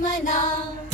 my love